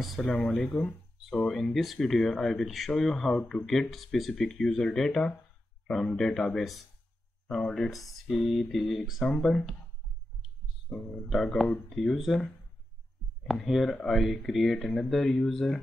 Assalamu alaikum. So in this video I will show you how to get specific user data from database. Now let's see the example. So log out the user and here I create another user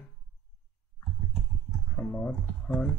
Hamad Khan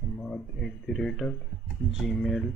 Hamad at the rate of gmail.com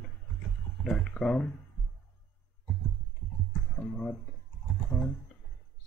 Hamad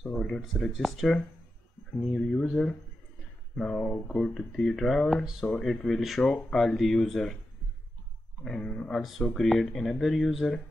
so let's register. New user. Now go to the driver. So it will show all the user. And also create another user.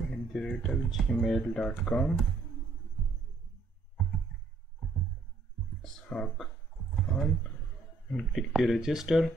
At the gmail.com Ishaq on. And click the register.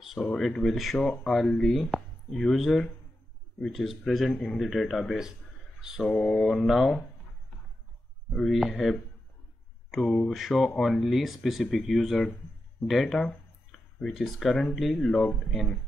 So it will show all the user which is present in the database. So now we have to show only specific user data which is currently logged in.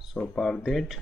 So for that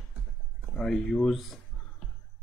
I use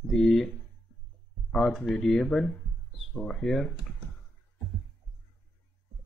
the auth variable. So here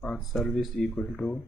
auth service equal to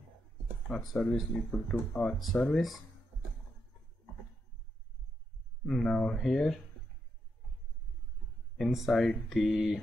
auth service equal to auth service. Now here inside the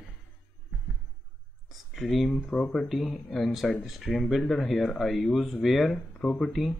stream property inside the stream builder here I use where property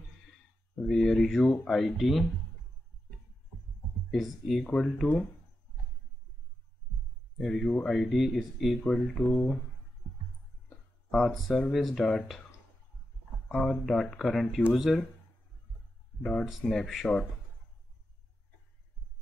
where uid is equal to where uid is equal to auth service dot auth dot current user dot snapshot.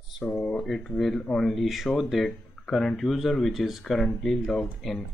So it will only show that current user which is currently logged in.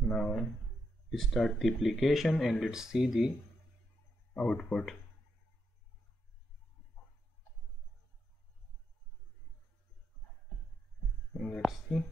Now start the application and let's see the output. Let's see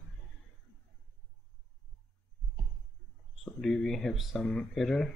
sorry we have some error?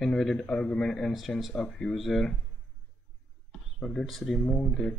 Invalid argument instance of user. So let's remove that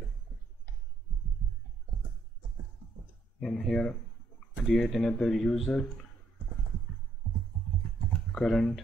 and here. Create another user. Current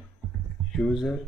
user.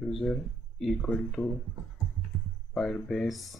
User equal to firebase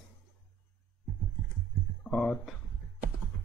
auth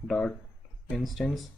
dot instance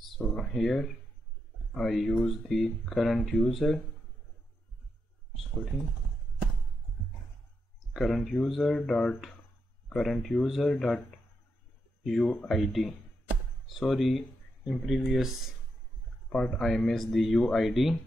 so here I use the current user. Sorry current user dot current user dot uid sorry in previous part I missed the uid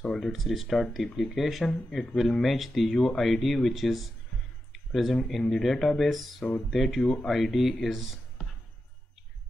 so let's restart the application. It will match the uid which is present in the database. So that uid is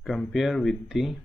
compare with the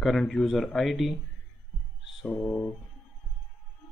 current user id so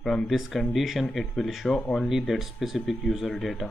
from this condition it will show only that specific user data.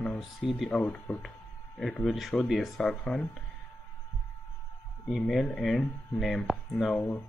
Now see the output. It will show the Ishaq Khan email and name. Now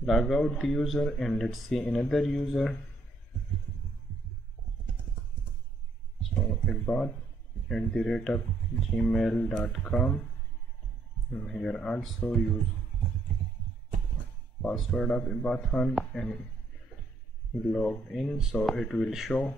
log out the user and let's see another user. So about at the rate of gmail.com Mm, here also use password of Ibad Khan and log in so it will show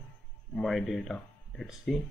my data. Let's see.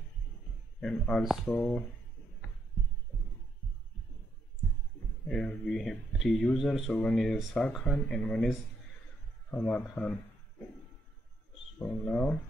And also here we have three users so one is Ishaq Khan and one is Hamad Khan. So now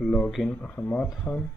login Hamad Khan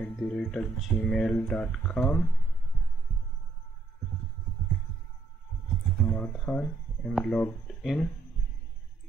at the rate of gmail.com Hamad Khan and logged in.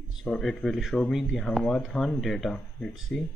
So it will show me the Hamad Khan data. Let's see.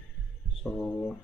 So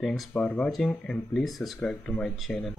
thanks for watching and please subscribe to my channel